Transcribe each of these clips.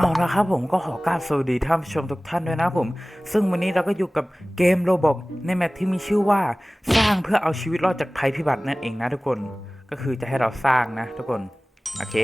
เอาละครับผมก็ขอกราบสวัสดีท่านผู้ชมทุกท่านด้วยนะผม ซึ่งวันนี้เราก็อยู่กับเกมโรบอกในแมปที่มีชื่อว่าสร้างเพื่อเอาชีวิตรอดจากภัยพิบัตินั่นเองนะทุกคนก็คือจะให้เราสร้างนะทุกคนโอเค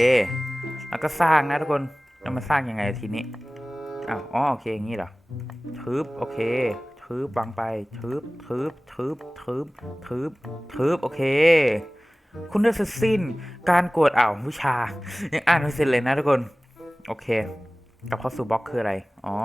แล้วก็สร้างนะทุกคนแล้วมันสร้างยังไงทีนี้อ้าวอ๋อโอเคอย่างนี้เหรอทึบโอเคทึบวางไปทึบทึบทึบทึบทึบทึบโอเคคุณได้เสร็จสิ้นการกวดอ่าววิชายังอ่านไม่เสร็จเลยนะทุกคนโอเค กลับเข้าสู่บล็อกคืออะไร อ๋อ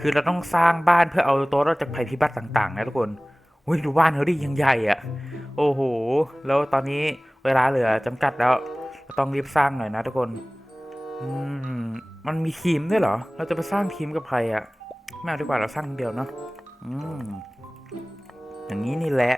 คือเราต้องสร้างบ้านเพื่อเอาตัวรอดจากภัยพิบัติต่างๆ นะทุกคนอุ้ยดูบ้านเขาดิยังใหญ่อะโอ้โห แล้วตอนนี้เวลาเหลือจำกัดแล้ว เราต้องรีบสร้างหน่อยนะทุกคน อืม มันมีทีมด้วยเหรอ เราจะไปสร้างทีมกับใครอะไม่เอาดีกว่าเราสร้างเดียวเนาะ อืม อย่างนี้นี่แหละ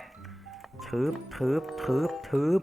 ทึบทึบทึบทึบ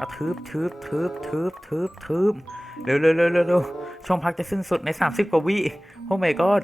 อาทึบทึบทึบทึบทึบทึบเร็วเร็วเร็วเร็ว ช่วงพักจะสิ้นสุดใน 30 กว่าวิโอ้ my god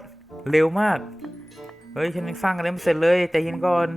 เร็วมาก เฮ้ย ฉันยังสร้างอะไรไม่เสร็จเลยใจเย็นก่อน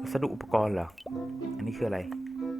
วัสดุอุปกรณ์เหรอ อันนี้คืออะไร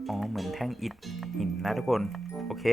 อ๋อ เหมือนแท่งอิฐหินนะทุกคน โอเค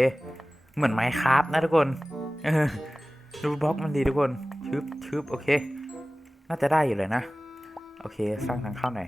เหมือนไม้คราฟนะทุกคนดูบล็อกมันดีทุกคนชึบชึบโอเค น่าจะได้อยู่เลยนะ โอเค สร้างทางเข้าหน่อย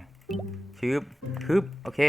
ชึบชึบโอเค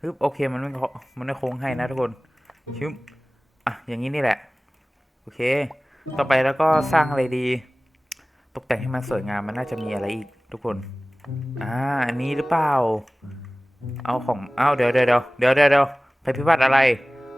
ชึบโอเค มันไม่มันไม่โค้งให้นะทุกคนชึบอะ อย่างนี้นี่แหละ โอเค ต่อไปแล้วก็สร้างอะไรดี ตกแต่งให้มันสวยงามมันน่าจะมีอะไรอีกทุกคน อ่า อันนี้หรือเปล่า เอาของ เอาเดี๋ยวเดี๋ยวเดี๋ยวเดี๋ยวเดี๋ยวเดี๋ยวภัยพิบัติอะไร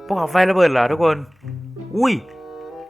พวกเขาไฟระเบิดเหรอทุกคน อุ้ย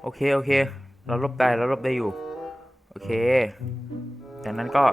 โอเคโอเค เราลบได้เราลบได้อยู่ โอเค จากนั้นก็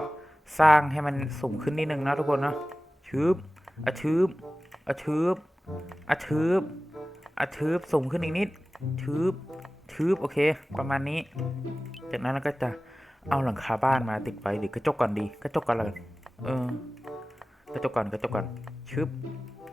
สร้างให้มันสูงขึ้นนิดนึงนะทุกคนนะชืบอะชืบอะชืบอะชืบอะชืบสูงขึ้นอีกนิดชืบ ชืบโอเค ประมาณนี้ จากนั้นเราก็จะเอาหลังคาบ้านมาติดไว้หรือกระจกก่อนดีกระจกก่อนเลยเออกระจกก่อนกระจกก่อนชืบ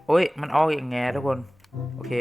โอ้ยมันออกอย่างไงทุกคนโอเค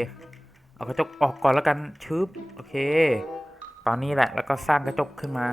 เอากระจกออกก่อนแล้วกันชืบโอเค ตอนนี้แหละแล้วก็สร้างกระจกขึ้นมา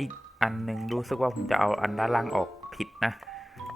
อีกอันหนึ่งรู้สึกว่าผมจะเอาอันด้านล่างออกผิดนะ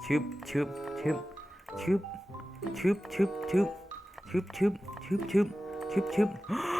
ชึบชึบชึบชึบชึบชึบชึบชึบชึบชึบชึบชึบชึบ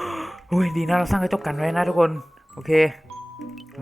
อ้ยดีนะเราสร้างกระจกกันไว้นะทุกคน โอเค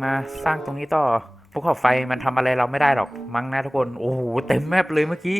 มาสร้างตรงนี้ต่อภูเขาไฟมันทำอะไรเราไม่ได้หรอกมั้งนะทุกคน โอ้โหเต็มแมปเลยเมื่อกี้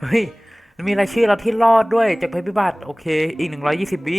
เฮ้ยมีรายชื่อเราที่รอดด้วยจากภัยพิบัติโอเค อีก 120 วิ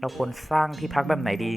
เราควรสร้างที่พักแบบไหนดี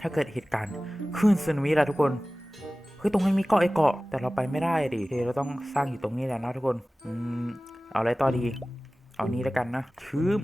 ถ้าเกิดเหตุการณ์คลื่นสึนามิละทุกคนเฮ้ยตรงนี้มีเกาะไอเกาะ แต่เราไปไม่ได้ดิโอเคเราต้องสร้างอยู่ตรงนี้แหละนะทุกคนอืมเอาอะไรต่อดี เอานี้แล้วกันนะชืบ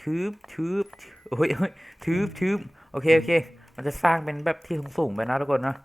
ชืบชืบ โอ้ยโอ้ยชืบชืบโอเค โอเค มันจะสร้างเป็นแบบที่สูงๆไปนะทุกคนนะ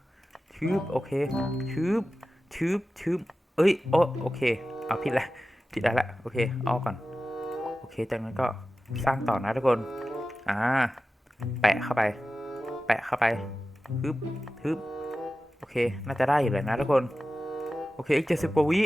ชืบโอเคชืบชืบชืบเอ้ยโอโอเค เอาผิดละผิดแล้วละโอเคเอาก่อน โอเค จากนั้นก็สร้างต่อนะทุกคน อ่า แปะเข้าไป แปะเข้าไปฮึบฮึบโอเค น่าจะได้อยู่เลยนะทุกคน โอเค อีกเจ็ดสิบกว่าวิ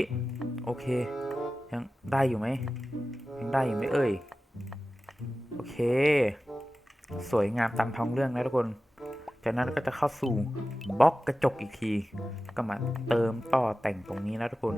โอเค ยังได้อยู่ไหม ยังได้อยู่ไหมเอ่ย โอเค สวยงามตามท้องเรื่องนะทุกคน จากนั้นก็จะเข้าสู่บล็อกกระจกอีกที ก็มาเติมต่อแต่งตรงนี้นะทุกคน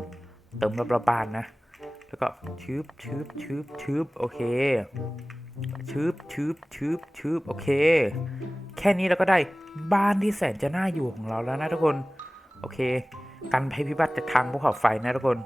เติมรอบๆบ้านนะ แล้วก็ชืบชืบชืบชืบโอเคชืบชืบชืบชืบโอเค แค่นี้เราก็ได้บ้านที่แสนจะน่าอยู่ของเราแล้วนะทุกคน โอเค กันภัยพิบัติจากทางภูเขาไฟนะทุกคน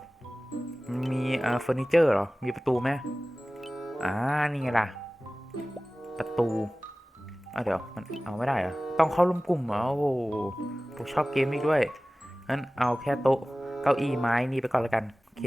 มีเอ่อเฟอร์นิเจอร์เหรอ มีประตูไหมอ่า นี่ไงล่ะ ประตูอะเดี๋ยวมันเอาไม่ได้เหรอะต้องเข้าร่วมกลุ่มเหรอโอ้โหผมชอบเกมนี้ด้วยงั้นเอาแค่โต๊ะเก้าอี้ไม้นี่ไปก่อนละกันโอเค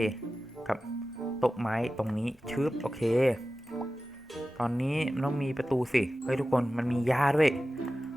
กับโต๊ะไม้ตรงนี้ชึบโอเค ตอนนี้มันต้องมีประตูสิเฮ้ยทุกคนมันมีหญ้าด้วย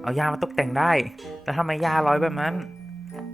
เอาหญ้ามาตกแต่งได้ แล้วทำไมหญ้าร้อยแบบนั้น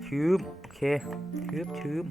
ชืบโอเคชืบชืบ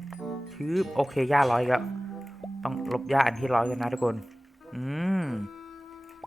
ชืบโอเคหญ้าร้อยแล้วต้องลบหญ้าอันที่ร้อยกันนะทุกคน อืม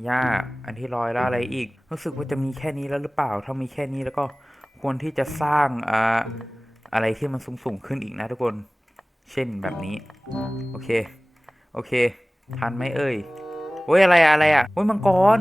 หญ้าอันที่ร้อยแล้วอะไรอีก รู้สึกว่าจะมีแค่นี้แล้วหรือเปล่า ถ้ามีแค่นี้แล้วก็ควรที่จะสร้างอ่าอะไรที่มันสูงสูงๆขึ้นอีกนะทุกคน เช่นแบบนี้ โอเค โอเค ทันไหมเอ่ยโอ้ยอะไรอะอะไรอะโอ้ยมังกร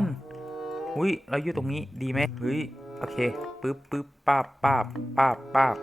อุ้ยเราอยู่ตรงนี้ดีไหมเฮ้ยโอเคปึ๊บปึ๊บป้าบป้าบป้าบป้าบ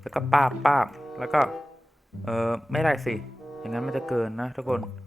แล้วก็ป้าบป้าบแล้วก็ เออไม่ได้สิ อย่างนั้นมันจะเกินนะทุกคนอย่า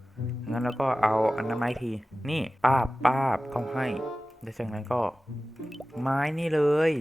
งั้นเราก็เอาอันนั้นไม้ที นี่ป้าบป้าบเขาให้แล้วจากนั้นก็ไม้นี่เลย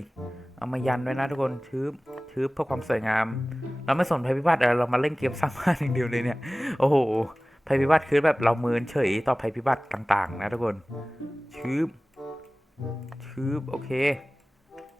เอามายันไว้นะทุกคนชืบชืบเพื่อความสวยงาม เราไม่สนภัยพิบัติอะไรเรามาเล่นเกมสร้างบ้านอย่างเดียวเลยเนี่ย โอ้โหภัยพิบัติคือแบบเราเมินเฉยต่อภัยพิบัติต่างๆ นะทุกคนชืบชืบโอเค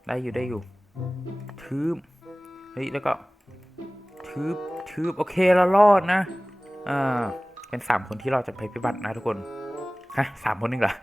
ได้อยู่ได้อยู่ชืบเฮ้ยแล้วก็ชืบชืบโอเคเรารอดนะอ่า เป็นสามคนที่เรอดจากภัยพิบัตินะทุกคนฮะสามคนนึงเหรอ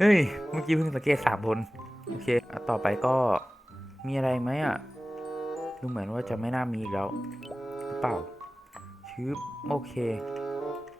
เฮ้ยเมื่อกี้เพิ่งสังเกตสามคนโอเคอต่อไปก็มีอะไรไหมอะดูเหมือนว่าจะไม่น่ามีแล้วหรือเปล่าชืบโอเค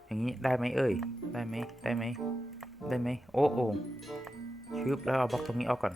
อย่างนี้ได้ไหมเอ่ย ได้ไหมได้ไหมได้ไหมโอ้โอ้ชืบแล้วเอาบล็อกตรงนี้ออกก่อน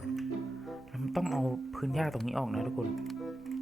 แล้วมันต้องเอาพื้นหญ้าตรงนี้ออกนะทุกคน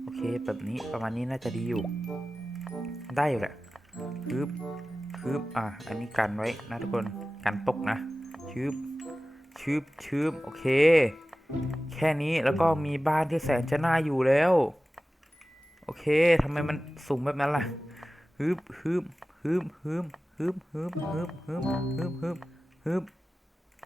โอเค แบบนี้ประมาณนี้น่าจะดีอยู่ ได้อยู่แหละชืบ ชืบอะอันนี้กันไว้นะทุกคนกันตกนะชืบชืบชืบโอเค แค่นี้แล้วก็มีบ้านที่แสนจะน่าอยู่แล้ว โอเคทำไมมันสูงแบบนั้นล่ะฮึบฮึบฮึบฮึบฮึบฮึบฮึบฮึบฮึบฮึบฮึบ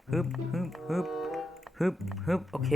ฮึบฮึบฮึบฮึบฮึบโอเค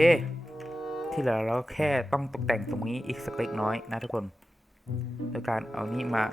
ที่เหลือเราแค่ต้องตกแต่งตรงนี้อีกสักเล็กน้อยนะทุกคน โดยการเอานี้มา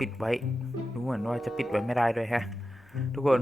ปิดไว้ดูเหมือนว่าจะปิดไว้ไม่ได้ด้วยฮะ ทุกคน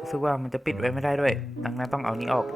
รู้สึกว่ามันจะปิดไว้ไม่ได้ด้วย ดังนั้นต้องเอานี้ออก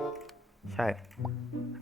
ใช่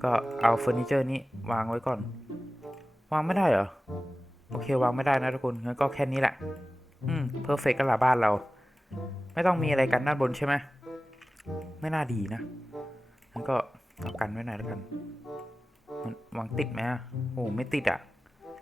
ก็เอาเฟอร์นิเจอร์นี้วางไว้ก่อน วางไม่ได้เหรอ โอเควางไม่ได้นะทุกคนงั้นก็แค่นี้แหละ อืมเพอร์เฟกต์กันละบ้านเรา ไม่ต้องมีอะไรกันด้านบนใช่ไหมไม่น่าดีนะงั้นก็เอากันไว้หน่อยแล้วกันมันวางติดไหมโอ้ไม่ติดอะ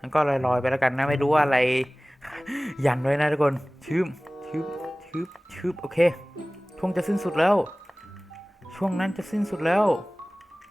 งั้นก็ลอยๆไปแล้วกันนะ ไม่รู้ว่าอะไร ยันไว้นะทุกคนชืบชืบชืบชืบโอเคช่วงจะสิ้นสุดแล้ว ช่วงนั้นจะสิ้นสุดแล้ว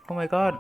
โอ้ my god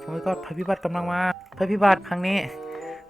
โอ้ my god ภัยพิบัติกำลังมาภัยพิบัติครั้งนี้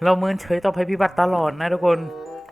เราเมินเฉยต่อภัยพิบัติตลอดนะทุกคน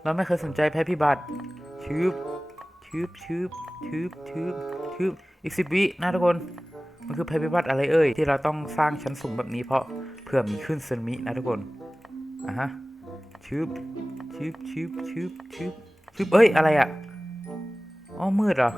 เราไม่เคยสนใจภัยพิบัติชืบชืบชืบชืบชืบชืบอีกสิบวินะทุกคนมันคือภัยพิบัติอะไรเอ่ยที่เราต้องสร้างชั้นสูงแบบนี้เพราะเพื่อมีขึ้นสึนามินะทุกคนอะฮะ ชืบชืบชืบชืบชืบชืบเอ้ย อะไรอะอ๋อมืดเหรอ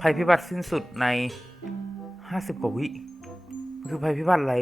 ภัยพิบัติสิ้นสุดในห้าสิบกว่าวิคือภัยพิบัติอะไร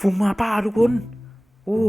ฝูงหมาป่าทุกคนโอ้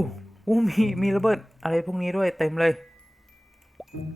โอ้มีมีระเบิดอะไรพวกนี้ด้วยเต็มเลย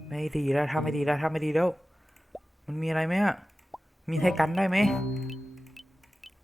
ไม่ดีแล้วทำไม่ดีแล้วทำไม่ดีแล้ว มันมีอะไรไหมอะมีใครกันได้ไหม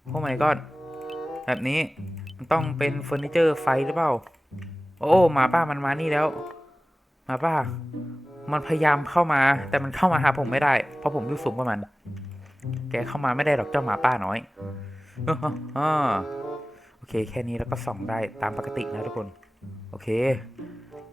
โอ้ my god แบบนี้มันต้องเป็นเฟอร์นิเจอร์ไฟหรือเปล่า โอ้หมาป้ามันมานี่แล้วหมาป้า มันพยายามเข้ามา แต่มันเข้ามาหาผมไม่ได้ เพราะผมอยู่สูงกว่ามัน แกเข้ามาไม่ได้หรอกเจ้าหมาป้าน้อยอ่าโอเค แค่นี้แล้วก็ส่องได้ตามปกตินะทุกคน โอเค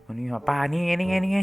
มันมีหมาป่านี่ไงนี่ไงนี่ไง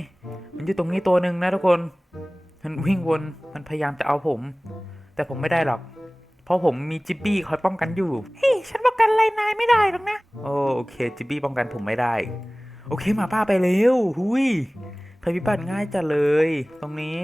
มันอยู่ตรงนี้ตัวหนึ่งนะทุกคน มันวิ่งวน มันพยายามจะเอาผม แต่ผมไม่ได้หรอก เพราะผมมีจิบบี้คอยป้องกันอยู่ เฮ้ยฉันป้องกันอะไรนายไม่ได้หรอกนะ โอโอเคจิบบี้ป้องกันผมไม่ได้ โอเคหมาป่าไปเร็วหุยภัยพิบัติง่ายจัดเลย ตรงนี้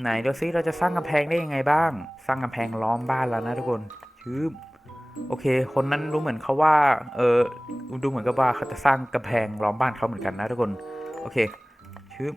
ไหนเดี๋ยวซิเราจะสร้างกำแพงได้ยังไงบ้าง สร้างกำแพงล้อมบ้านแล้วนะทุกคนชืบโอเค คนนั้นรู้เหมือนเขาว่า เออดูเหมือนกับว่าเขาจะสร้างกำแพงล้อมบ้านเขาเหมือนกันนะทุกคน โอเคชืบ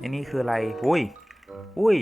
อันนี้คืออะไร อุ้ย อุ้ย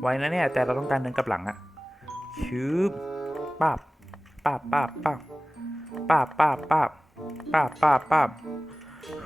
ไวนะเนี่ย แต่เราต้องการเดินกลับหลังอะ ชืบป้าบป้าบป้าบป้าบป้าบป้าบป้าบป้าบป้าบป้าบ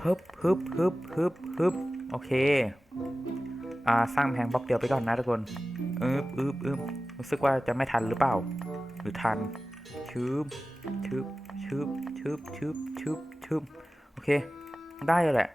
ฮึบฮึบฮึบฮึบฮึบโอเค อ่า สร้างแพงบล็อกเดียวไปก่อนนะทุกคนอึบอึบอึบรู้สึกว่าจะไม่ทันหรือเปล่า หรือทันชืบชืบชืบชืบชืบชืบชืบโอเค ได้แหละ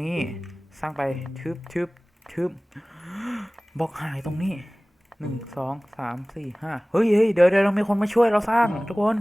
นี่ สร้างไปชืบชืบชืบบล็อกหายตรงนี้ หนึ่งสองสามสี่ห้าเฮ้ยเฮ้ยเดี๋ยวเดี๋ยวเรามีคนมาช่วยเราสร้างทุกคน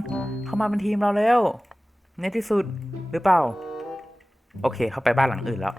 เข้ามาเป็นทีมเราแล้ว ในที่สุดหรือเปล่า โอเค เข้าไปบ้านหลังอื่นแล้ว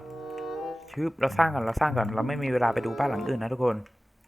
ชืบเราสร้างก่อนเราสร้างก่อนเราไม่มีเวลาไปดูบ้านหลังอื่นนะทุกคน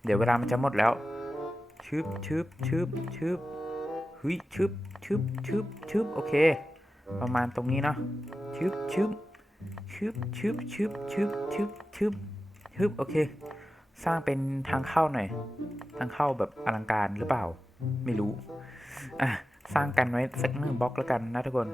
เดี๋ยวเวลามันจะหมดแล้วชืบชืบชืบชืบเฮ้ยชืบชืบชืบชืบโอเค ประมาณตรงนี้เนาะชืบชืบชืบชืบชืบชืบชืบชืบชืบโอเค สร้างเป็นทางเข้าหน่อย ทางเข้าแบบอลังการหรือเปล่า ไม่รู้ อะ สร้างกันไว้สักหนึ่งบล็อกแล้วกันนะทุกคน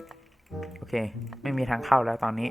โอเค ไม่มีทางเข้าแล้วตอนนี้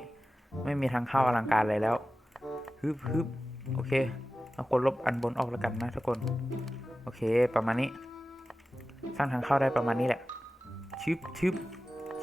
ไม่มีทางเข้าอลังการเลยแล้ว ฮึบฮึบโอเค เอาคนลบอันบนออกแล้วกันนะทุกคน โอเค ประมาณนี้ สร้างทางเข้าได้ประมาณนี้แหละ ชึบชึบ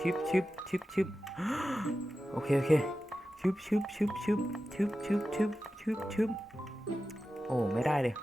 ชึบชึบชึบชึบโอเค โอเคชึบชึบชึบชึบชึบชึบชึบชึบชึบ โอ้ไม่ได้เลย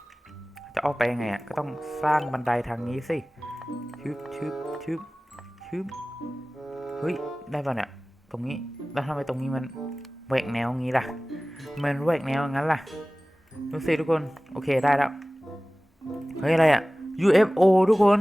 จะออกไปยังไงอะ ก็ต้องสร้างบันไดทางนี้สิชึบชึบชึบชึบเฮ้ย ได้ป่ะเนี่ย ตรงนี้ แล้วทำไมตรงนี้มันแหวกแนวงี้ล่ะ มันแหวกแนวงั้นล่ะ ดูสิทุกคน โอเคได้แล้ว เฮ้ยอะไรอะ UFO ทุกคน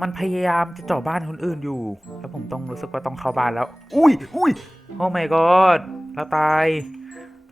มันพยายามจะเจาะบ้านคนอื่นอยู่ แล้วผมต้องรู้สึกว่าต้องเข้าบ้านแล้ว อุ้ยอุ้ยโอ้ my god เราตาย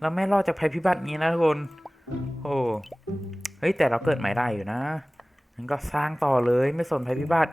เราไม่รอดจากภัยพิบัตินี้นะทุกคน โอ้เฮ้ยแต่เราเกิดใหม่ได้อยู่นะงั้นก็สร้างต่อเลยไม่สนภัยพิบัติ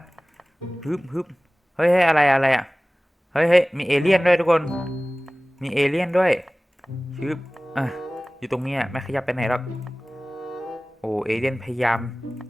ฮึบฮึบเฮ้ยอะไรอะไรอะเฮ้ยเฮ้ยมีเอเลี่ยนด้วยทุกคน มีเอเลี่ยนด้วยชึบอะอยู่ตรงนี้อะไม่ขยับไปไหนหรอกโอ้เอเลี่ยนพยายาม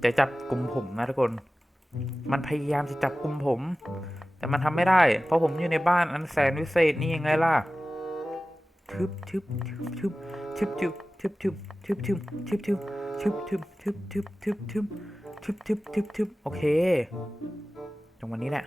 จะจับกลุ่มผมนะทุกคน มันพยายามจะจับกลุ่มผม แต่มันทำไม่ได้ เพราะผมอยู่ในบ้านอันแสนวิเศษนี่ยังไงล่ะทึบทึบทึบทึบทึบ ทึบทึบทึบทึบทึบทึบทึบทึบทึบทึบทึบทึบทึบทึบทึบทึบโอเค ตรงวันนี้แหละ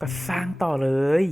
ก็สร้างต่อเลย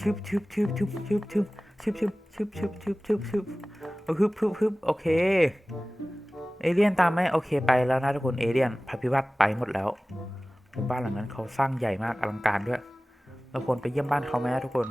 ทึบทึบทึบทึบทึบทึบทึบทึบทึบทึบทึบทึบทึบฮึบฮึบฮึบโอเค เอเลี่ยนตามไหมโอเคไปแล้วนะทุกคนเอเลี่ยนภัยพิบัติไปหมดแล้วหมู่บ้านหลังนั้นเขาสร้างใหญ่มากอลังการด้วยเราควรไปเยี่ยมบ้านเขาไหมทุกคน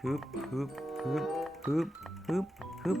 ฮึบฮึบฮึบฮึบฮึบฮึบ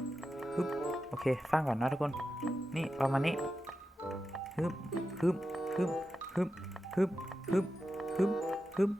ฮึบ โอเค สร้างก่อนนะทุกคน นี่ประมาณนี้ฮึบฮึบฮึบฮึบฮึบฮึบฮึบฮึบ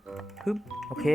ฮึบโอเค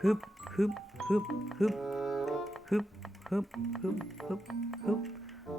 ฮึบฮึบฮึบฮึบฮึบฮึบฮึบฮึบฮึบ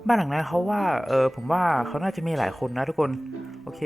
บ้านหลังนั้นเขาว่าเออผมว่าเขาน่าจะมีหลายคนนะทุกคน โอเค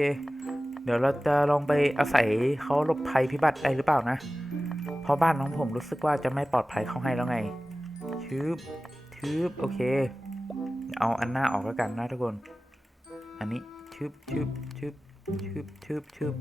เดี๋ยวเราจะลองไปอาศัยเขาหลบภัยพิบัติได้หรือเปล่านะ เพราะบ้านของผมรู้สึกว่าจะไม่ปลอดภัยเขาให้แล้วไงชืบชืบโอเค เอาอันหน้าออกแล้วกันนะทุกคน อันนี้ชืบชืบชืบชืบชืบชืบ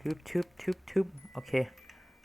ชืบชืบชืบชืบโอเค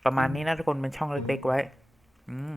ประมาณนี้นะทุกคนเป็นช่องเล็กๆไว้ อืม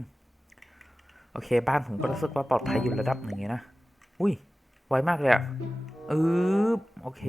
โอเค บ้านผมก็รู้สึกว่าปลอดภัยอยู่ระดับหนึ่งเลยนะ อุ้ย ไวมากเลยอะอือโอเค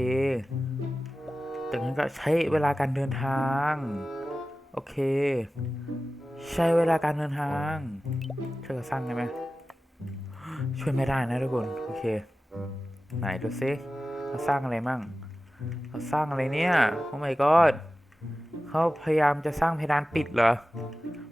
จากนั้นก็ใช้เวลาการเดินทาง โอเค ใช้เวลาการเดินทางช่วยกันสร้างได้ไหม ช่วยไม่ได้นะทุกคน โอเค ไหนดูซิเราสร้างอะไรมั่งเราสร้างอะไรเนี่ย โอ้ my god เขาพยายามจะสร้างเพดานปิดเหรอ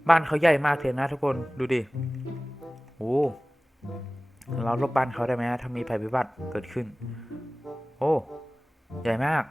บ้านเขาใหญ่มากเลยนะทุกคน ดูดิ โอ้เราลบบ้านเขาได้ไหมถ้ามีภัยพิบัติเกิดขึ้น โอ้ ใหญ่มาก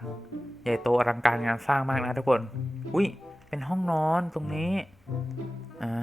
ใหญ่โตอลังการงานสร้างมากนะทุกคน อุ้ย เป็นห้องนอนตรงนี้ อ่า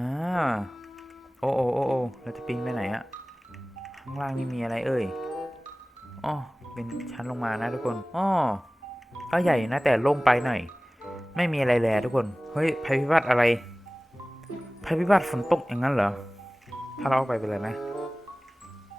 โอ้โอ้โอ้โอ้เราจะปีนไปไหนอะ ข้างล่างนี่มีอะไรเอ่ยอ๋อเป็นชั้นลงมานะทุกคนอ๋อก็ใหญ่นะแต่ลงไปหน่อย ไม่มีอะไรแลทุกคน เฮ้ยภัยพิบัติอะไรภัยพิบัติฝนตกอย่างนั้นเหรอ ถ้าเราออกไปเป็นไรไหม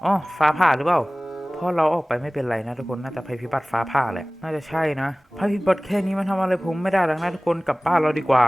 อ๋อฟ้าผ่าหรือเปล่าเพราะเราออกไปไม่เป็นไรนะทุกคน น่าจะภัยพิบัติฟ้าผ่าแหละ น่าจะใช่นะภัยพิบัติแค่นี้มันทำอะไรผมไม่ได้หรอกนะทุกคน กลับบ้านเราดีกว่า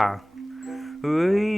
เฮ้ย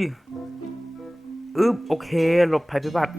อึบโอเค หลบภัยพิบัติ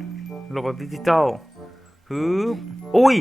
หลบแบบดิจิตอล ฮึบอุ้ย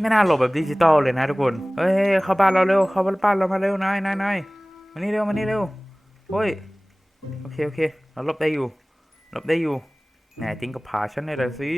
ไม่น่าหลบแบบดิจิตอลเลยนะทุกคน เฮ้ยเข้าบ้านเราเร็ว เข้าบ้านเรามาเร็วนายนายนายมานี่เร็วมานี่เร็วโอ้ย โอเคโอเค เราหลบได้อยู่หลบได้อยู่แน่จริงก็พาฉันได้เลยสิ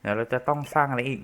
เดี๋ยวเราจะต้องสร้างอะไรอีก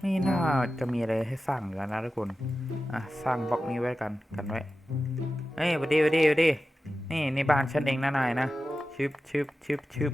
ไม่น่าจะมีอะไรให้สร้างเหลือนะทุกคน อะสร้างบล็อกนี้ไว้กันกันไว้ เฮ้ยวัดีวัดีวัดีนี่นี่บ้านฉันเองนะนายนะ ชึบชึบชึบชึบ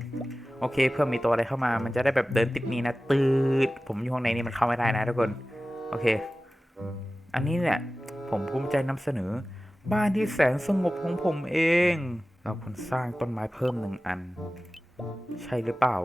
โอเค เพื่อมีตัวอะไรเข้ามา มันจะได้แบบเดินติดนี้นะ ตืด ผมอยู่ข้างในนี่มันเข้าไม่ได้นะทุกคน โอเค อันนี้เนี่ย ผมภูมิใจนำเสนอ บ้านที่แสนสงบของผมเอง เราควรสร้างต้นไม้เพิ่มหนึ่งอัน ใช่หรือเปล่า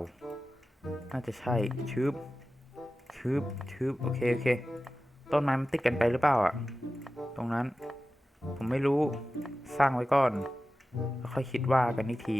น่าจะใช่ชึบชึบชึบโอเคโอเค ต้นไม้มันติดกันไปหรือเปล่าอะ ตรงนั้น ผมไม่รู้ สร้างไว้ก่อน ค่อยคิดว่ากันอีกที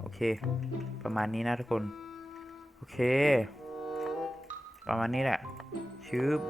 โอเค ประมาณนี้นะทุกคน โอเค ประมาณนี้แหละชึบ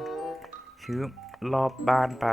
ชึบรอบบ้านไป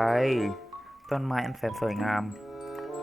ต้นไม้อันแสนสวยงาม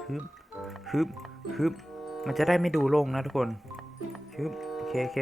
ฮึบฮึบฮึบมันจะได้ไม่ดูโล่งนะทุกคนชึบโอเคโอเค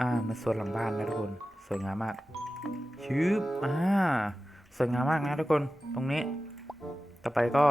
อ่ามันสวนหลังบ้านนะทุกคน สวยงามมากชึบอ่าสวยงามมากนะทุกคน ตรงนี้ ต่อไปก็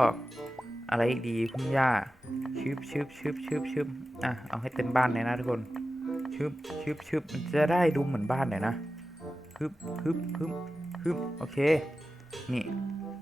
อะไรอีกดีพุ่มหญ้าชึบชึบชึบชึบชึบอะเอาให้เต็มบ้านเลยนะทุกคนชึบชึบชึบมันจะได้ดูเหมือนบ้านหน่อยนะฮึบฮึบฮึบฮึบโอเค นี่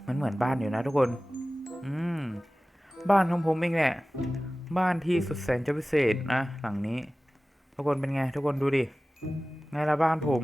มันเหมือนบ้านอยู่นะทุกคน อืมบ้านของผมเองแหละบ้านที่สุดแสนจะพิเศษนะหลังนี้ ทุกคนเป็นไง ทุกคนดูดิไงละบ้านผม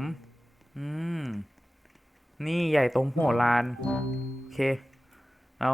อืมนี่ใหญ่ตรงหัวลาน โอเค เรา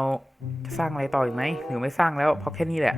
จะสร้างอะไรต่ออีกไหมหรือไม่สร้างแล้วเพราะแค่นี้แหละ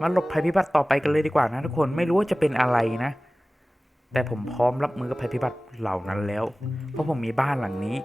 มาหลบภัยพิบัติต่อไปกันเลยดีกว่านะทุกคนไม่รู้ว่าจะเป็นอะไรนะ แต่ผมพร้อมรับมือกับภัยพิบัติเหล่านั้นแล้ว เพราะผมมีบ้านหลังนี้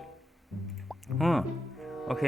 อืมโอเค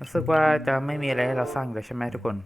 รู้สึกว่าจะไม่มีอะไรให้เราสร้างแล้วใช่ไหมทุกคน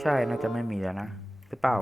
ใช่น่าจะไม่มีแล้วนะหรือเปล่า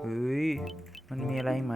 เฮ้ยมันมีอะไรไหม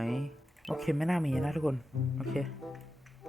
โอเคไม่น่ามีนะทุกคน โอเค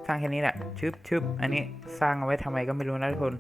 สร้างแค่นี้แหละชึบชึบอันนี้สร้างเอาไว้ทำไมก็ไม่รู้นะทุกคน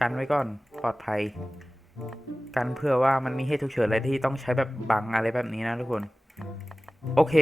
กันไว้ก่อนปลอดภัย กันเพื่อว่ามันมีเหตุฉุกเฉินอะไรที่ต้องใช้แบบบังอะไรแบบนี้นะทุกคน โอเค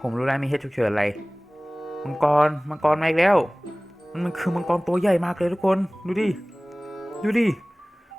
ผมรู้แล้วมีเหตุฉุกเฉินอะไรมังกรมังกรมาอีกแล้ว มันมันคือมังกรตัวใหญ่มากเลยทุกคนดูดิดูดิ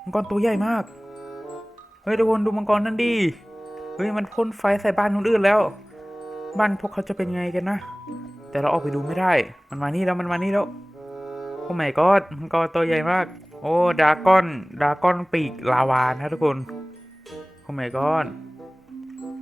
มังกรตัวใหญ่มากเฮ้ยทุกคนดูมังกรนั่นดิเฮ้ยมันพ่นไฟใส่บ้านคนอื่นแล้ว บ้านพวกเขาจะเป็นไงกันนะ แต่เราออกไปดูไม่ได้ มันมานี่แล้วมันมานี่แล้ว โอ้ไม่ก็มังกรตัวใหญ่มาก โอ้ดาก้อนดาก้อนปีกลาวานะทุกคน โอ้ไม่ก็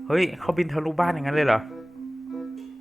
เฮ้ยเขาบินทะลุบ้านอย่างนั้นเลยเหรอ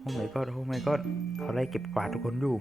โอ้ไม่ก็โอ้ไม่ก็เขาไล่เก็บกวาดทุกคนอยู่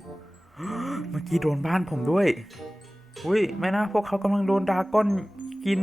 เมื่อกี้โดนบ้านผมด้วย อุ้ยไม่นะพวกเขากำลังโดนดาก้อนกิน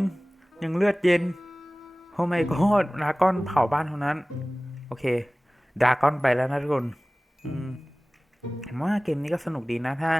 อย่างเลือดเย็น โอ้ไม่ก็ดาก้อนเผาบ้านเท่านั้น โอเค ดาก้อนไปแล้วนะทุกคน ผมว่าเกมนี้ก็สนุกดีนะ ถ้า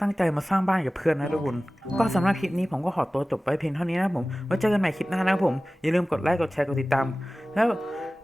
ตั้งใจมาสร้างบ้านกับเพื่อนนะทุกคนก็สำหรับคลิปนี้ผมก็ขอตัวจบไปเพียงเท่านี้นะผมไว้เจอกันใหม่คลิปหน้านะครับผม อย่าลืมกดไลค์กดแชร์กดติดตาม แล้ว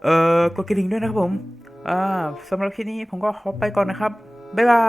เอ่อกดกระดิ่งด้วยนะครับผมอ่าสำหรับคลิปนี้ผมก็ขอไปก่อนนะครับบ๊ายบาย